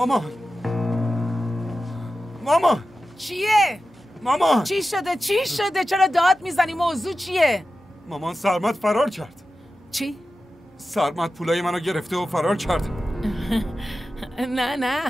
مامان مامان چیه؟ مامان چی شده؟ چی شده؟ چرا داد می‌زنی؟ موضوع چیه؟ مامان سرمت فرار کرد چی؟ سرمت پولای منو گرفته و فرار کرد نه نه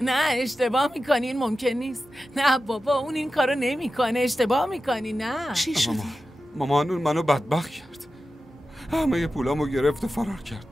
نه اشتباه می‌کنین ممکن نیست نه بابا اون این کارو نمی‌کنه اشتباه می‌کنی نه چی شده؟ مامان مامان اون منو بدبخت کرد همه پولامو گرفت و فرار کرد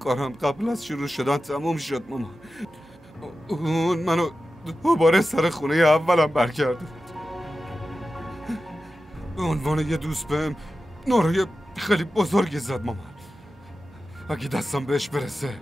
کارم قبل از شروع شدن تموم شد مامان اون منو دوباره سر خونه اولم برگرده بود. به عنوان یه دوست بهم نوره خیلی بزرگی زد مامان اگه دستم بهش برسه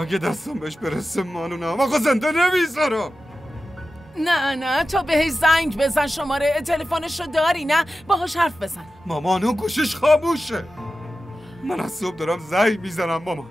اگه دستم بهش برسه مانونم آقا زنده نمی‌ذارم نه نه. تو بهش زنگ بزن. شماره تلفنشو داری نه؟ باهاش حرف بزن. مامان اون گوشش خاموشه. من از صبح دارم زنگ می‌زنم مامان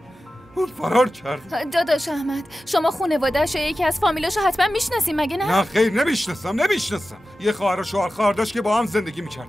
اون فرار کرد. داداش احمد شما خانواده‌اش یا یکی از فامیلاشو حتما می‌شناسین مگه نه؟ نه خیر نمی‌شناسم نمی‌شناسم. یه خواهر و شوهر خواهر داشت که با هم زندگی می‌کرد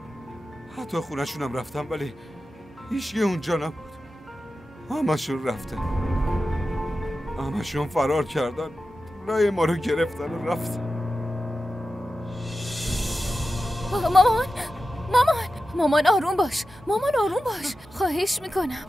حتی خونشونم رفتم ولی هیچ اونجا نبود. همشون رفته همشون فرار کردن. رای ما رو گرفتن و رفتن. مامان مامان! مامان آروم باش. مامان آروم باش. خواهش می‌کنم.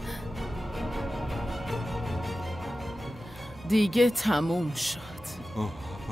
دیگه تموم شد.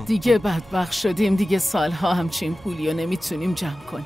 دیگه بدبخت شدیم. دیگه سالها همچین پولی رو نمی‌تونیم جمع کنیم.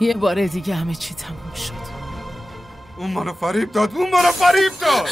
یه بار دیگه همه چی تموم شد. اون منو فریب داد. اون منو فریب داد.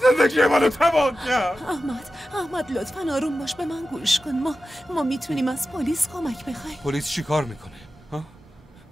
زندگی منو تباه کرد. احمد احمد لطفا آروم باش. به من گوش کن. ما ما می‌تونیم از پلیس کمک بخوایم. پلیس چی کار می‌کنه؟ ها؟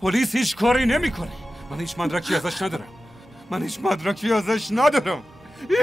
پلیس هیچ کاری نمی‌کنه. من هیچ مدرکی ازش ندارم. من هیچ مدرکی ازش ندارم.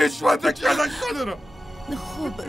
هیچ مدرکی ازش ندارم. خب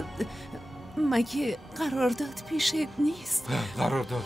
مگه قرارداد پیشت نیست؟ قرارداد.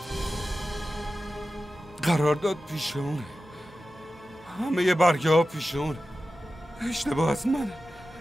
قرارداد پیش اونه. همه یه برگه ها پیش اونه. اشتباه از منه.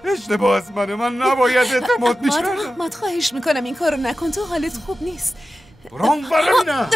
اشتباه از منه. من نباید اعتماد می‌کردم. احمد خواهش می‌کنم این کارو نکن. تو حالت خوب نیست. برام ببینم.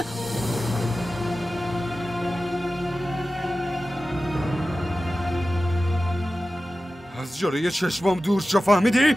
از جلوی چشمام دور شو فهمیدی؟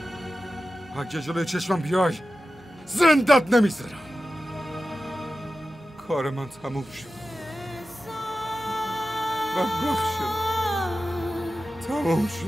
اگه جلوی چشمم بیای. زندت نمی‌ذارم. کار من تموم شد. بدبخت شد تموم شد.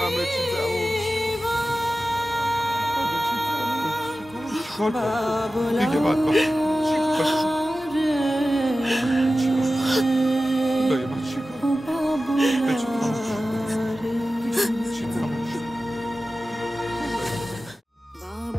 همه چی تموم شد. همه چی تموم شد؟ دیگه بدبخت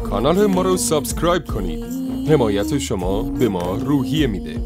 کانال ما رو سابسکرایب کنید. حمایت شما به ما روحیه میده.